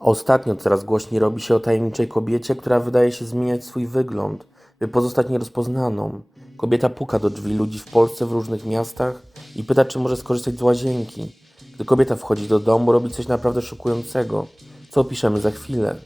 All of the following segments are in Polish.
Ostatnio coraz głośniej robi się o tajemniczej kobiecie, która wydaje się zmieniać swój wygląd, by pozostać nierozpoznaną. Kobieta puka do drzwi ludzi w Polsce w różnych miastach i pyta, czy może skorzystać z łazienki. Gdy kobieta wchodzi do domu, robi coś naprawdę szokującego, co opiszemy za chwilę.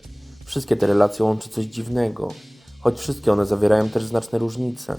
Wszystkie te relacje łączy coś dziwnego, choć wszystkie one zawierają też znaczne różnice.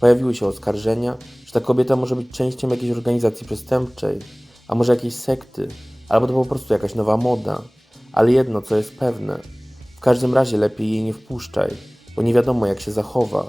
Pojawiły się oskarżenia, że ta kobieta może być częścią jakiejś organizacji przestępczej, a może jakiejś sekty, albo to po prostu jakaś nowa moda. Ale jedno, co jest pewne, w każdym razie lepiej jej nie wpuszczaj, bo nie wiadomo jak się zachowa.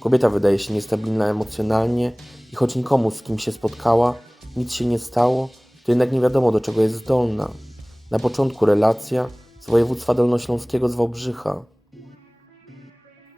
Kobieta wydaje się niestabilna emocjonalnie i choć nikomu z kim się spotkała, nic się nie stało, to jednak nie wiadomo do czego jest zdolna. Na początku relacja z województwa dolnośląskiego z Wałbrzycha.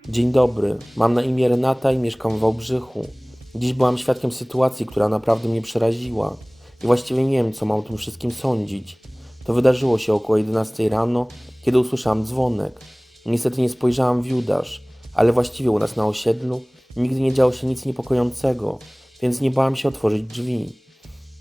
Dzień dobry, mam na imię Renata i mieszkam w Wałbrzychu. Dziś byłam świadkiem sytuacji, która naprawdę mnie przeraziła i właściwie nie wiem, co mam o tym wszystkim sądzić. To wydarzyło się około 11 rano, kiedy usłyszałam dzwonek. Niestety nie spojrzałam w judasz, ale właściwie u nas na osiedlu nigdy nie działo się nic niepokojącego, więc nie bałam się otworzyć drzwi.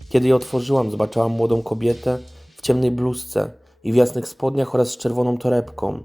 Kiedy je otworzyłam, zobaczyłam młodą kobietę w ciemnej bluzce i w jasnych spodniach oraz z czerwoną torebką.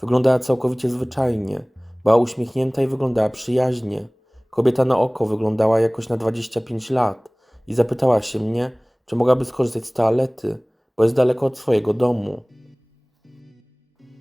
Wyglądała całkowicie zwyczajnie, była uśmiechnięta i wyglądała przyjaźnie. Kobieta na oko wyglądała jakoś na 25 lat i zapytała się mnie, czy mogłaby skorzystać z toalety, bo jest daleko od swojego domu.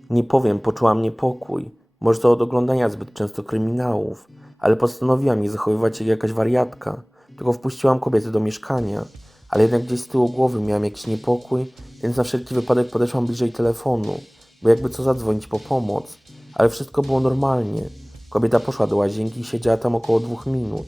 Nie powiem, poczułam niepokój. Może to od oglądania zbyt często kryminałów, ale postanowiłam nie zachowywać się jak jakaś wariatka, tylko wpuściłam kobietę do mieszkania. Ale jednak gdzieś z tyłu głowy miałam jakiś niepokój, więc na wszelki wypadek podeszłam bliżej telefonu, bo jakby co zadzwonić po pomoc. Ale wszystko było normalnie. Kobieta poszła do łazienki i siedziała tam około dwóch minut,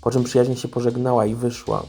po czym przyjaźnie się pożegnała i wyszła.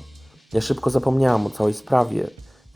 Ja szybko zapomniałam o całej sprawie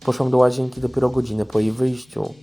poszłam do łazienki dopiero godzinę po jej wyjściu.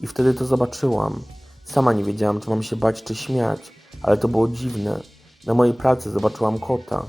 I wtedy to zobaczyłam. Sama nie wiedziałam, czy mam się bać, czy śmiać, ale to było dziwne. Na mojej pracy zobaczyłam kota.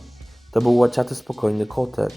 To był łaciaty, spokojny kotek.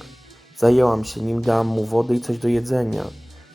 Zajęłam się nim, dałam mu wody i coś do jedzenia,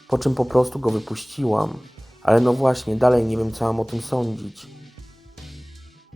po czym po prostu go wypuściłam. Ale no właśnie, dalej nie wiem, co mam o tym sądzić.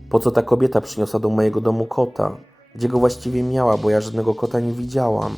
Po co ta kobieta przyniosła do mojego domu kota? Gdzie go właściwie miała, bo ja żadnego kota nie widziałam.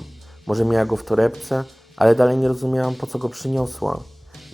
Może miała go w torebce, ale dalej nie rozumiałam, po co go przyniosła.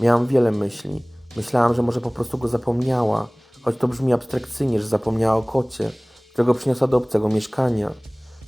Miałam wiele myśli. Myślałam, że może po prostu go zapomniała, choć to brzmi abstrakcyjnie, że zapomniała o kocie, którego przyniosła do obcego mieszkania.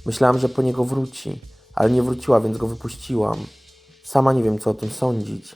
Myślałam, że po niego wróci, ale nie wróciła, więc go wypuściłam. Sama nie wiem, co o tym sądzić.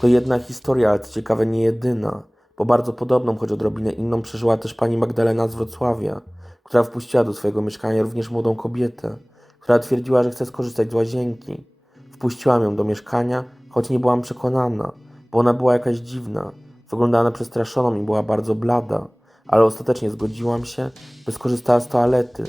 To jedna historia, ale co ciekawe nie jedyna, bo bardzo podobną, choć odrobinę inną przeżyła też pani Magdalena z Wrocławia, która wpuściła do swojego mieszkania również młodą kobietę, która twierdziła, że chce skorzystać z łazienki. Wpuściłam ją do mieszkania, choć nie byłam przekonana, bo ona była jakaś dziwna. Wyglądała na przestraszoną i była bardzo blada, ale ostatecznie zgodziłam się, by skorzystała z toalety.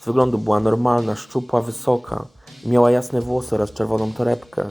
Z wyglądu była normalna, szczupła, wysoka i miała jasne włosy oraz czerwoną torebkę.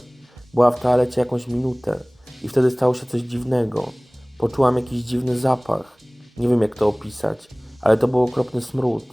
Była w toalecie jakąś minutę i wtedy stało się coś dziwnego. Poczułam jakiś dziwny zapach. Nie wiem jak to opisać, ale to był okropny smród.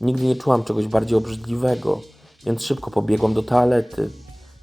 Nigdy nie czułam czegoś bardziej obrzydliwego, więc szybko pobiegłam do toalety.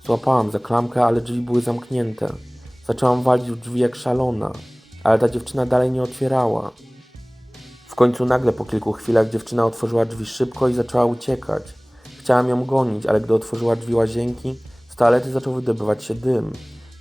Złapałam za klamkę, ale drzwi były zamknięte. Zaczęłam walić w drzwi jak szalona, ale ta dziewczyna dalej nie otwierała. W końcu nagle po kilku chwilach dziewczyna otworzyła drzwi szybko i zaczęła uciekać. Chciałam ją gonić, ale gdy otworzyła drzwi łazienki, z toalety zaczął wydobywać się dym.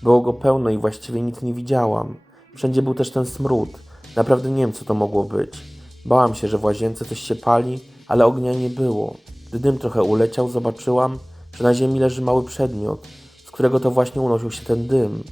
Było go pełno i właściwie nic nie widziałam. Wszędzie był też ten smród. Naprawdę nie wiem, co to mogło być. Bałam się, że w łazience coś się pali, ale ognia nie było. Gdy dym trochę uleciał, zobaczyłam, że na ziemi leży mały przedmiot, z którego to właśnie unosił się ten dym.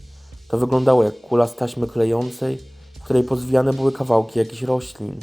To wyglądało jak kula z taśmy klejącej, w której pozwijane były kawałki jakichś roślin.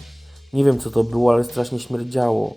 Nie wiem co to było, ale strasznie śmierdziało.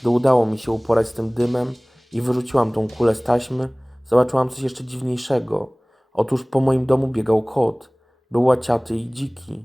Gdy udało mi się uporać z tym dymem i wyrzuciłam tą kulę z taśmy, zobaczyłam coś jeszcze dziwniejszego. Otóż po moim domu biegał kot. Był łaciaty i dziki.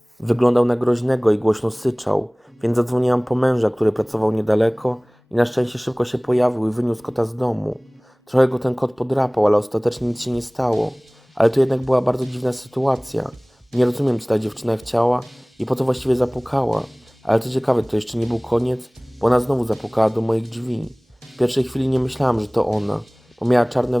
Wyglądał na groźnego i głośno syczał, więc zadzwoniłam po męża, który pracował niedaleko i na szczęście szybko się pojawił i wyniósł kota z domu. Trochę go ten kot podrapał, ale ostatecznie nic się nie stało. Ale to jednak była bardzo dziwna sytuacja. Nie rozumiem, co ta dziewczyna chciała i po co właściwie zapukała. Ale co ciekawe, to jeszcze nie był koniec, bo ona znowu zapukała do moich drzwi. W pierwszej chwili nie myślałam, że to ona, bo miała czarne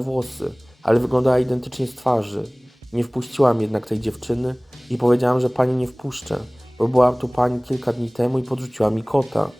włosy, ale wyglądała identycznie z twarzy. Nie wpuściłam jednak tej dziewczyny i powiedziałam, że pani nie wpuszczę, bo była tu pani kilka dni temu i podrzuciła mi kota.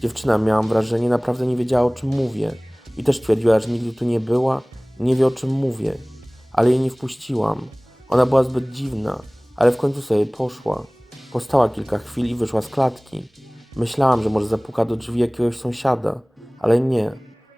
Dziewczyna, miałam wrażenie, naprawdę nie wiedziała o czym mówię i też twierdziła, że nigdy tu nie była nie wie o czym mówię. ale jej nie wpuściłam. Ona była zbyt dziwna, ale w końcu sobie poszła. Postała kilka chwil i wyszła z klatki. Myślałam, że może zapuka do drzwi jakiegoś sąsiada, ale nie.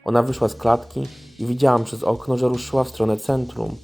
Ona wyszła z klatki i widziałam przez okno, że ruszyła w stronę centrum.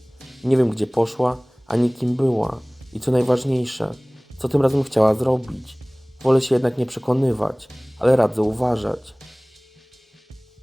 Nie wiem, gdzie poszła, ani kim była. I co najważniejsze, co tym razem chciała zrobić. Wolę się jednak nie przekonywać, ale radzę uważać.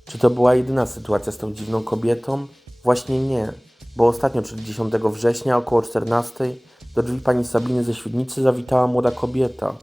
Czy to była jedyna sytuacja z tą dziwną kobietą? Właśnie nie, bo ostatnio, czyli 10 września około 14 do drzwi pani Sabiny ze Świdnicy zawitała młoda kobieta.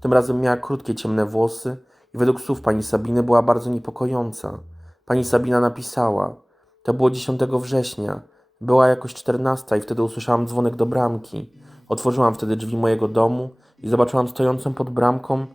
Tym razem miała krótkie, ciemne włosy i według słów pani Sabiny była bardzo niepokojąca. Pani Sabina napisała: To było 10 września. Była jakoś 14 i wtedy usłyszałam dzwonek do bramki. Otworzyłam wtedy drzwi mojego domu i zobaczyłam stojącą pod bramką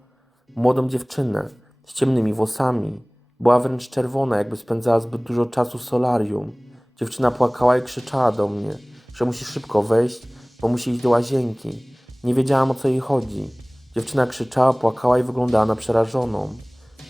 młodą dziewczynę z ciemnymi włosami. Była wręcz czerwona, jakby spędzała zbyt dużo czasu w solarium. Dziewczyna płakała i krzyczała do mnie, że musi szybko wejść, bo musi iść do łazienki. Nie wiedziałam o co jej chodzi. Dziewczyna krzyczała, płakała i wyglądała na przerażoną.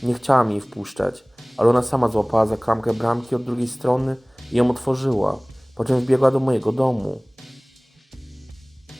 Nie chciałam jej wpuszczać, ale ona sama złapała za klamkę bramki od drugiej strony i ją otworzyła, po czym wbiegła do mojego domu.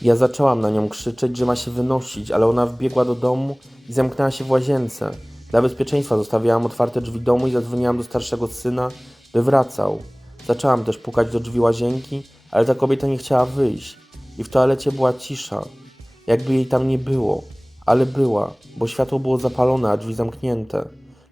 Ja zaczęłam na nią krzyczeć, że ma się wynosić, ale ona wbiegła do domu i zamknęła się w łazience. Dla bezpieczeństwa zostawiałam otwarte drzwi domu i zadzwoniłam do starszego syna, by wracał. Zaczęłam też pukać do drzwi łazienki, ale ta kobieta nie chciała wyjść. I w toalecie była cisza, jakby jej tam nie było. Ale była, bo światło było zapalone, a drzwi zamknięte.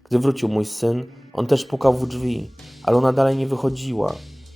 Gdy wrócił mój syn, on też pukał w drzwi, ale ona dalej nie wychodziła.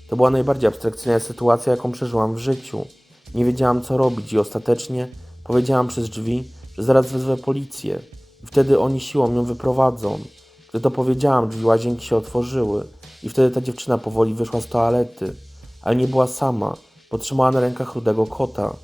To była najbardziej abstrakcyjna sytuacja, jaką przeżyłam w życiu. Nie wiedziałam, co robić i ostatecznie powiedziałam przez drzwi, że zaraz wezwę policję. I wtedy oni siłą ją wyprowadzą. Gdy to powiedziałam, drzwi łazienki się otworzyły i wtedy ta dziewczyna powoli wyszła z toalety. Ale nie była sama, bo trzymała na rękach rudego kota.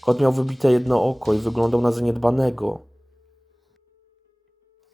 Kot miał wybite jedno oko i wyglądał na zaniedbanego.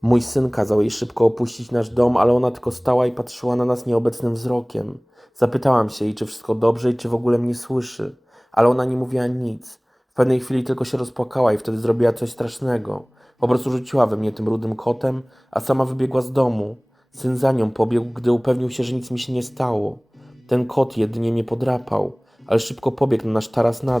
Mój syn kazał jej szybko opuścić nasz dom, ale ona tylko stała i patrzyła na nas nieobecnym wzrokiem. Zapytałam się jej, czy wszystko dobrze i czy w ogóle mnie słyszy, ale ona nie mówiła nic. W pewnej chwili tylko się rozpłakała i wtedy zrobiła coś strasznego. Po prostu rzuciła we mnie tym rudym kotem, a sama wybiegła z domu. Syn za nią pobiegł, gdy upewnił się, że nic mi się nie stało. Ten kot jedynie mnie podrapał, ale szybko pobiegł na nasz taras na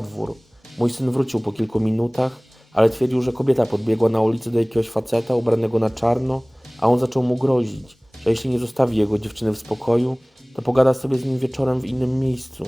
dwór. Mój syn wrócił po kilku minutach, ale twierdził, że kobieta podbiegła na ulicy do jakiegoś faceta ubranego na czarno, a on zaczął mu grozić, że jeśli nie zostawi jego dziewczyny w spokoju, to pogada sobie z nim wieczorem w innym miejscu.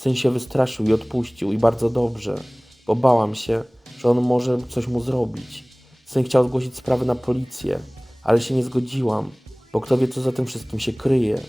Syn się wystraszył i odpuścił i bardzo dobrze, bo bałam się, że on może coś mu zrobić. Syn chciał zgłosić sprawę na policję, ale się nie zgodziłam, bo kto wie, co za tym wszystkim się kryje.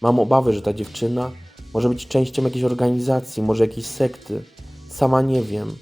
Mam obawy, że ta dziewczyna może być częścią jakiejś organizacji, może jakiejś sekty. Sama nie wiem,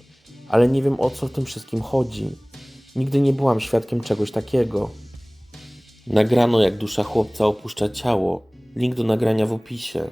ale nie wiem o co w tym wszystkim chodzi. Nigdy nie byłam świadkiem czegoś takiego. Nagrano, jak dusza chłopca opuszcza ciało. Link do nagrania w opisie.